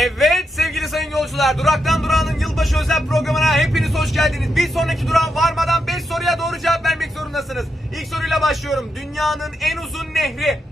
Evet sevgili sayın yolcular, Duraktan Durağan'ın yılbaşı özel programına hepiniz hoş geldiniz. Bir sonraki durağın varmadan 5 soruya doğru cevap vermek zorundasınız. İlk soruyla başlıyorum. Dünyanın en uzun nehri.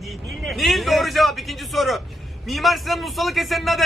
Nil, Nil ne? Nil doğru cevap. İkinci soru. Mimar Sinan'ın ustalık eserinin adı.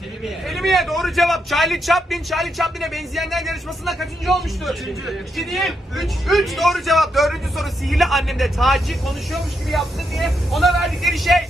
Selimiye. Selimiye doğru cevap. Charlie Chaplin, Charlie Chaplin'e benzeyenler yarışmasında kaçıncı olmuştu? Üçüncü. İki değil. Üç. Üç doğru cevap. Dördüncü soru. Sihirli annemde Taci konuşuyormuş gibi yaptı diye ona verdikleri şey.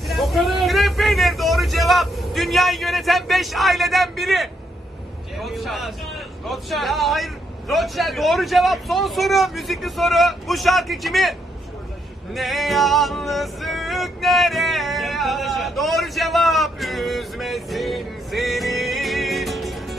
Krem peynir doğru cevap. Dünyayı yöneten beş aileden biri. Rothschild. Ya hayır. Rothschild doğru cevap. Son soru. Müzikli soru. Bu şarkı kimin? Ne yalnızlık nereye? Doğru cevap. Üzmesin seni.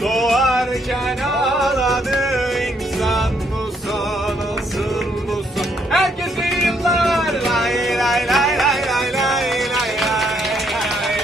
Doğarken